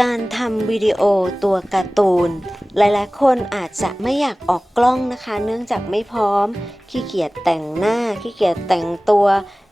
การทำวิดีโอตัวการ์ตูน หลายๆ คนอาจจะไม่อยากออกกล้องนะคะ เนื่องจากไม่พร้อม ขี้เกียจแต่งหน้า ขี้เกียจแต่งตัว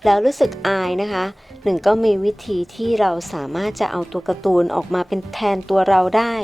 แล้วรู้สึกอายนะคะ หนึ่งก็มีวิธีที่เราสามารถจะเอาตัวการ์ตูนออกมาเป็นแทนตัวเราได้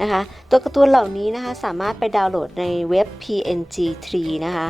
นะคะ ตัวการ์ตูนเหล่านี้นะคะสามารถไปดาวน์โหลดในเว็บ PNG3 นะคะ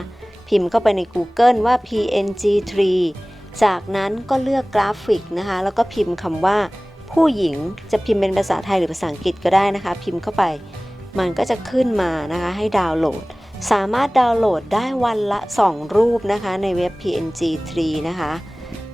พิมพ์เข้าไปใน Google ว่า PNG3 จากนั้นก็เลือกกราฟิกนะคะ แล้วก็พิมพ์คำว่า ผู้หญิงจะพิมพ์เป็นภาษาไทยหรือภาษาอังกฤษก็ได้นะคะ พิมพ์เข้าไป มันก็จะขึ้นมานะคะให้ดาวน์โหลด สามารถดาวน์โหลดได้วันละ 2 รูปนะคะในเว็บ PNG3 นะคะ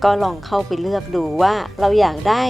ก็ลองเข้าไปเลือกดูว่าเราอยากได้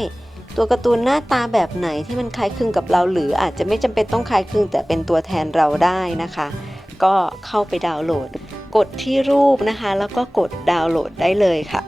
ตัวการ์ตูนหน้าตาแบบไหนที่มันคล้ายคลึงกับเราหรืออาจจะไม่จำเป็นต้องคล้ายคลึงแต่เป็นตัวแทนเราได้นะคะ ก็เข้าไปดาวน์โหลด กดที่รูปนะคะ แล้วก็กดดาวน์โหลดได้เลยค่ะ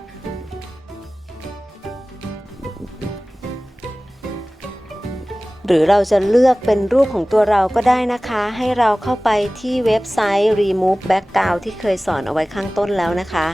หรือเราจะเลือกเป็นรูปของตัวเราก็ได้นะคะ ให้เราเข้าไปที่เว็บไซต์ remove background ที่เคยสอนเอาไว้ข้างต้นแล้วนะคะ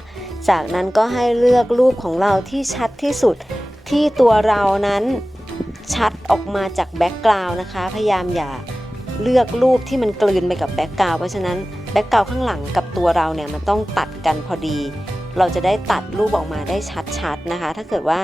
จากนั้นก็ให้เลือกรูปของเราที่ชัดที่สุดที่ตัวเรานั้นชัดออกมาจากแบ็กกราวน์นะคะ พยายามอย่าเลือกรูปที่มันกลืนไปกับแบ็กกราวน์เพราะฉะนั้นแบ็กกราวน์ข้างหลังกับตัวเราเนี่ยมันต้องตัดกันพอดี เราจะได้ตัดรูปออกมาได้ชัดๆนะคะ ถ้าเกิดว่า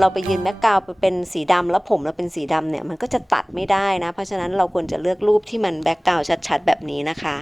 เราไปยืนแบ็กกราวด์เป็นสีดำแล้วผมเราเป็นสีดำเนี่ยมันก็จะตัดไม่ได้นะ เพราะฉะนั้นเราควรจะเลือกรูปที่มันแบ็กกราวด์ชัดๆ แบบนี้นะคะ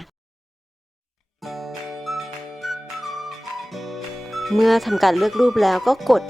เมื่อทำการเลือกรูปแล้วก็กด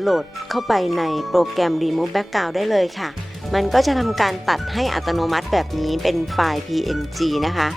โหลดเข้าไปในโปรแกรม Remove Background ได้เลยค่ะ มันก็จะทำการตัดให้อัตโนมัติแบบนี้เป็นไฟล์ PNG นะคะ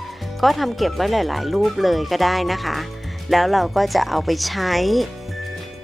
ก็ทำเก็บไว้หลาย ๆ รูปเลยก็ได้นะคะ แล้วเราก็จะเอาไปใช้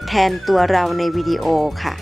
แทนตัวเราในวิดีโอค่ะ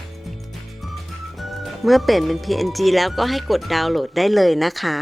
เมื่อเปลี่ยนเป็น PNG แล้วก็ให้กดดาวน์โหลดได้เลยนะคะ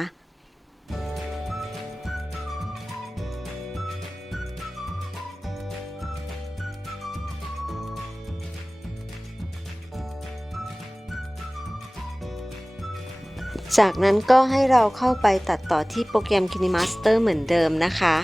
จากนั้นก็ให้เราเข้าไปตัดต่อที่โปรแกรม KineMaster เหมือนเดิมนะคะ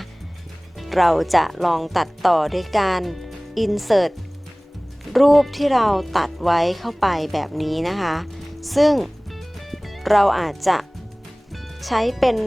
เราจะลองตัดต่อด้วยการ insert รูปที่เราตัดไว้เข้าไปแบบนี้นะคะ ซึ่งเราอาจจะใช้เป็น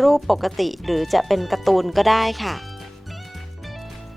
รูปปกติหรือจะเป็นการ์ตูนก็ได้ค่ะ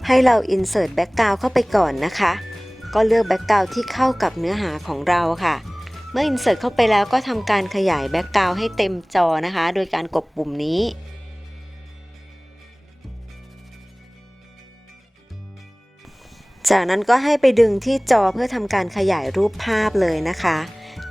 ให้เรา insert background เข้าไปก่อนนะคะ ก็เลือก background ที่เข้ากับเนื้อหาของเราค่ะ เมื่อ insert เข้าไปแล้วก็ทำการขยาย background ให้เต็มจอนะคะ โดยการกดปุ่มนี้ จากนั้นก็ให้ไปดึงที่จอเพื่อทำการขยายรูปภาพเลยนะคะ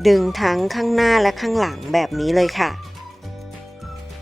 ดึงทั้งข้างหน้าและข้างหลังแบบนี้เลยค่ะ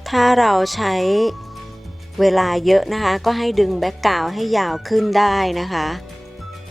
ถ้าเราใช้เวลาเยอะนะคะ ก็ให้ดึงแบ็กกราวให้ยาวขึ้นได้นะคะ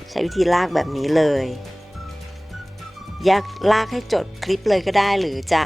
ใช้วิธีลากแบบนี้เลยยักลากให้จดคลิปเลยก็ได้หรือจะ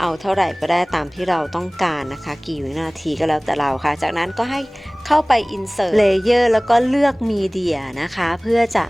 เอาเท่าไหร่ก็ได้ตามที่เราต้องการนะคะ กี่วินาทีก็แล้วแต่เราค่ะ จากนั้นก็ให้เข้าไป insert layer แล้วก็เลือก media นะคะ เพื่อจะ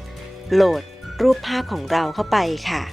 โหลดรูปภาพของเราเข้าไปค่ะ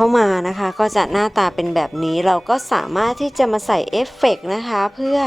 เข้ามานะคะก็จะหน้าตาเป็นแบบนี้เราก็สามารถที่จะมาใส่เอฟเฟกต์นะคะ เพื่อ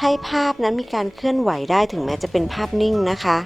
ให้ภาพนั้นมีการเคลื่อนไหวได้ถึงแม้จะเป็นภาพนิ่งนะคะ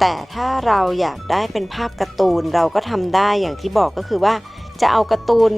แต่ถ้าเราอยากได้เป็นภาพการ์ตูนเราก็ทำได้อย่างที่บอกก็คือว่า จะเอาการ์ตูน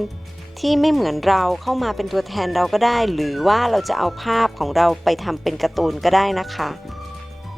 ที่ไม่เหมือนเราเข้ามาเป็นตัวแทนเราก็ได้ หรือว่าเราจะเอาภาพของเราไปทำเป็นการ์ตูนก็ได้นะคะ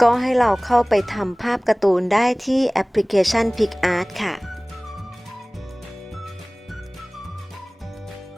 ก็ให้เราเข้าไปทำภาพการ์ตูนได้ที่แอปพลิเคชัน PicArt ค่ะ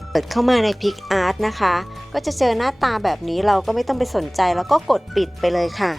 เปิดเข้ามาใน PicArt นะคะ ก็จะเจอหน้าตาแบบนี้เราก็ไม่ต้องไปสนใจแล้วก็กดปิดไปเลยค่ะ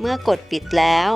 เมื่อกดปิดแล้ว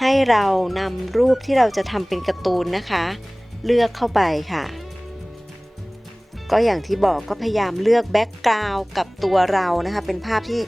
ให้เรานำรูปที่เราจะทำเป็นการ์ตูนนะคะ เลือกเข้าไปค่ะ ก็อย่างที่บอกก็พยายามเลือกแบ็กกราวกับตัวเรานะคะ เป็นภาพที่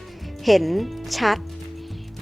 เห็นชัด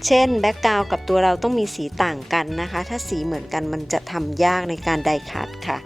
เช่นแบ็กกราวกับตัวเราต้องมีสีต่างกันนะคะ ถ้าสีเหมือนกันมันจะทำยากในการไดคัดค่ะ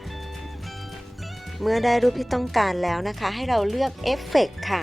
เมื่อได้รูปที่ต้องการแล้วนะคะ ให้เราเลือกเอฟเฟกค่ะ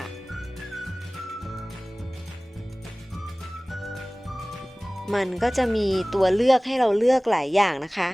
มันก็จะมีตัวเลือกให้เราเลือกหลายอย่างนะคะ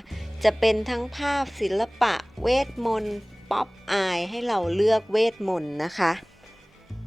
จะเป็นทั้งภาพศิลปะ เวทมนต์ป๊อปอายให้เราเลือกเวทมนต์นะคะ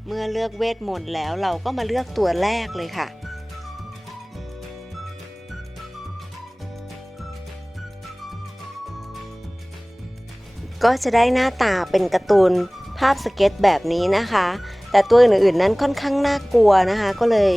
เมื่อเลือกเวทมนต์แล้วเราก็มาเลือกตัวแรกเลยค่ะก็จะได้หน้าตาเป็นการ์ตูนภาพสเก็ตแบบนี้นะคะ แต่ตัวอื่นๆนั้นค่อนข้างน่ากลัวนะคะ ก็เลย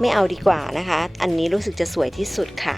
ไม่เอาดีกว่านะคะ อันนี้รู้สึกจะสวยที่สุดค่ะ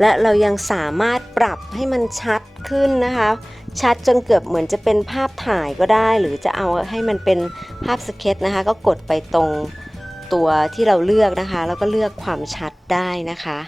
และเรายังสามารถปรับให้มันชัดขึ้นนะคะ ชัดจนเกือบเหมือนจะเป็นภาพถ่ายก็ได้ หรือจะเอาให้มันเป็นภาพสเก็ตนะคะ ก็กดไปตรงตัวที่เราเลือกนะคะ แล้วก็เลือกความชัดได้นะคะ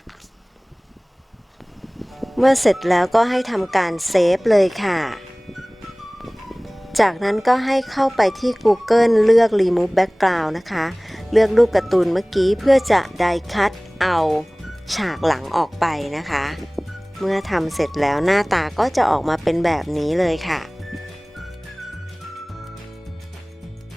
เมื่อเสร็จแล้วก็ให้ทำการเซฟเลยค่ะ จากนั้นก็ให้เข้าไปที่ Google เลือก Remove Background นะคะ เลือกรูปการ์ตูนเมื่อกี้เพื่อจะไดคัตเอาฉากหลังออกไปนะคะ เมื่อทำเสร็จแล้วหน้าตาก็จะออกมาเป็นแบบนี้เลยค่ะ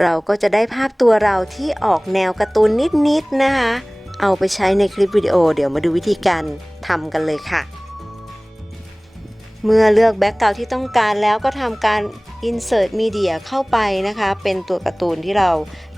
เราก็จะได้ภาพตัวเราที่ออกแนวการ์ตูนนิดๆนะคะ เอาไปใช้ในคลิปวิดีโอ เดี๋ยวมาดูวิธีการทำกันเลยค่ะ เมื่อเลือกแบ็กกราวที่ต้องการแล้วก็ทำการ insert media เข้าไปนะคะ เป็นตัวการ์ตูนที่เรา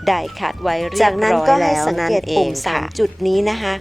ได้คัดไว้เรียบร้อยแล้วจากนั้นก็ให้สังเกตปุ่มนั่นองค่ะ3จุดนี้นะคะ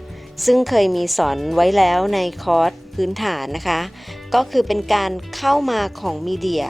ซึ่งเคยมีสอนไว้แล้วในคอร์สพื้นฐานนะคะ ก็คือเป็นการเข้ามาของมีเดีย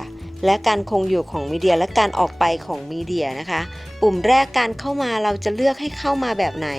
และการคงอยู่ของมีเดียและการออกไปของมีเดียนะคะ ปุ่มแรกการเข้ามาเราจะเลือกให้เข้ามาแบบไหน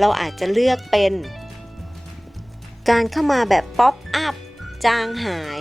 เราอาจจะเลือกเป็น การเข้ามาแบบป๊อปอัพ จางหาย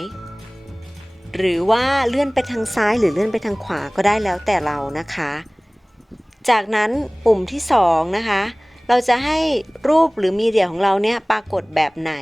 หรือว่าเลื่อนไปทางซ้ายหรือเลื่อนไปทางขวาก็ได้แล้วแต่เรานะคะ จากนั้นปุ่มที่2นะคะเราจะให้รูปหรือมีเดียของเราเนี่ยปรากฏแบบไหน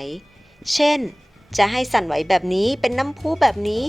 เช่น จะให้สั่นไหวแบบนี้เป็นน้ำพุแบบนี้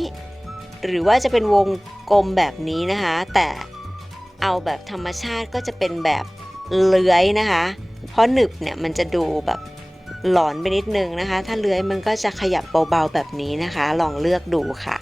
หรือว่าจะเป็นวงกลมแบบนี้นะคะ แต่เอาแบบธรรมชาติก็จะเป็นแบบเลื้อยนะคะ เพราะหนึบเนี่ยมันจะดูแบบ หลอนไปนิดนึงนะคะ ถ้าเลื้อยมันก็จะขยับเบาๆแบบนี้นะคะ ลองเลือกดูค่ะ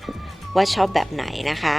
ว่าชอบแบบไหนนะคะ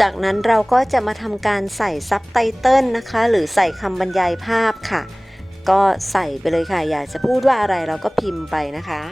จากนั้นเราก็จะมาทำการใส่ซับไตเติลนะคะ หรือใส่คำบรรยายภาพค่ะ ก็ใส่ไปเลยค่ะ อยากจะพูดว่าอะไรเราก็พิมพ์ไปนะคะ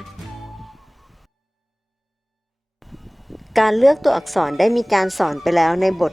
การเลือกตัวอักษรได้มีการสอนไปแล้วในบท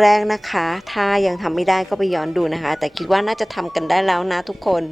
แรกๆนะคะ ถ้ายังทำไม่ได้ก็ไปย้อนดูนะคะ แต่คิดว่าน่าจะทำกันได้แล้วนะทุกคน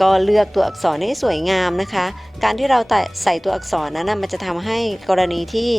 ก็เลือกตัวอักษรให้สวยงามนะคะ การที่เราใส่ตัวอักษรนั้นมันจะทำให้กรณีที่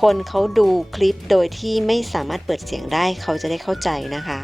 คนเขาดูคลิปโดยที่ไม่สามารถเปิดเสียงได้เขาจะได้เข้าใจนะคะ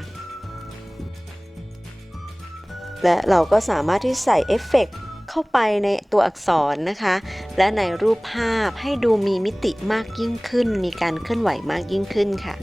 และเราก็สามารถที่ใส่เอฟเฟกต์ เข้าไปในตัวอักษรนะคะ และในรูปภาพให้ดูมีมิติมากยิ่งขึ้น มีการเคลื่อนไหวมากยิ่งขึ้นค่ะ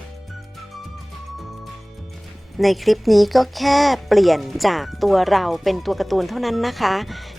ในคลิปนี้ก็แค่เปลี่ยนจากตัวเราเป็นตัวการ์ตูนเท่านั้นนะคะ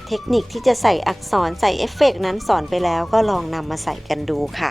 เทคนิคที่จะใส่อักษรใส่เอฟเฟกนั้นสอนไปแล้วก็ลองนำมาใส่กันดูค่ะ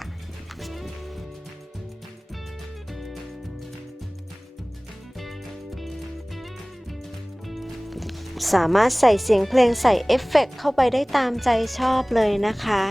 สามารถใส่เสียงเพลงใส่เอฟเฟกต์เข้าไปได้ตามใจชอบเลยนะคะ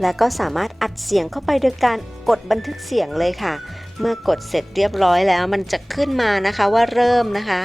และก็สามารถอัดเสียงเข้าไปโดยการกดบันทึกเสียงเลยค่ะ เมื่อกดเสร็จเรียบร้อยแล้ว มันจะขึ้นมานะคะว่าเริ่มนะคะ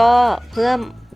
ก็เพื่อ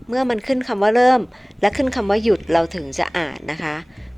เมื่อมันขึ้นคำว่าเริ่ม และขึ้นคำว่าหยุดเราถึงจะอ่านนะคะ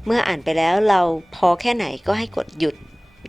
เมื่ออ่านไปแล้วเราพอแค่ไหนก็ให้กดหยุด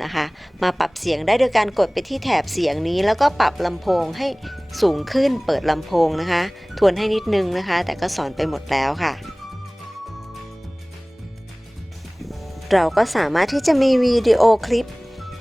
นะคะ มาปรับเสียงได้โดยการกดไปที่แถบเสียงนี้ แล้วก็ปรับลำโพงให้สูงขึ้นเปิดลำโพงนะคะ ทวนให้นิดนึงนะคะ แต่ก็สอนไปหมดแล้วค่ะ เราก็สามารถที่จะมีวิดีโอคลิป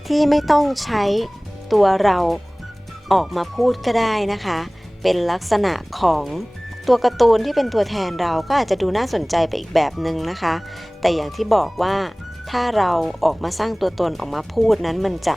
ที่ไม่ต้องใช้ตัวเราออกมาพูดก็ได้นะคะ เป็นลักษณะของตัวการ์ตูนที่เป็นตัวแทนเราก็อาจจะดูน่าสนใจไปอีกแบบหนึ่งนะคะ แต่อย่างที่บอกว่า ถ้าเราออกมาสร้างตัวตนออกมาพูดนั้นมันจะ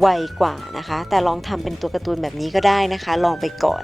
ไวกว่านะคะ แต่ลองทำเป็นตัวการ์ตูนแบบนี้ก็ได้นะคะ ลองไปก่อน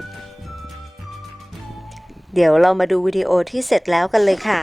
เดี๋ยวเรามาดูวิดีโอที่เสร็จแล้วกันเลยค่ะ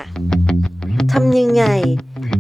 ทำยังไง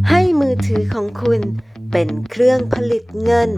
ให้มือถือของคุณเป็นเครื่องผลิตเงิน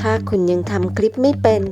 ถ้าคุณยังทำคลิปไม่เป็น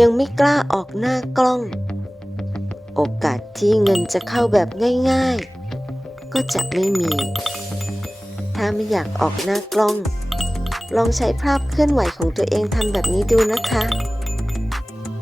ยังไม่กล้าออกหน้ากล้อง โอกาสที่เงินจะเข้าแบบง่ายๆ ก็จะไม่มี ถ้าไม่อยากออกหน้ากล้อง ลองใช้ภาพเคลื่อนไหวของตัวเองทำแบบนี้ดูนะคะ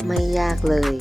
ไม่ยากเลย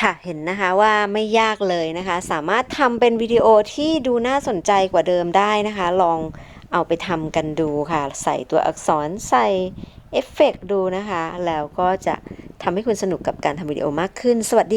ค่ะเห็นนะคะว่าไม่ยากเลยนะคะ สามารถทำเป็นวิดีโอที่ดูน่าสนใจกว่าเดิมได้นะคะ ลองเอาไปทำกันดูค่ะ ใส่ตัวอักษรใส่เอฟเฟกต์ดูนะคะ แล้วก็จะทำให้คุณสนุกกับการทำวิดีโอมากขึ้น สวัสดี